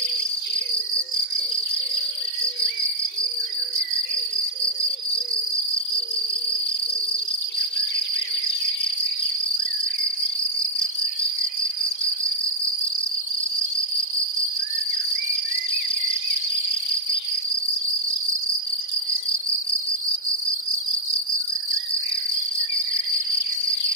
Thank you.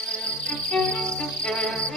Música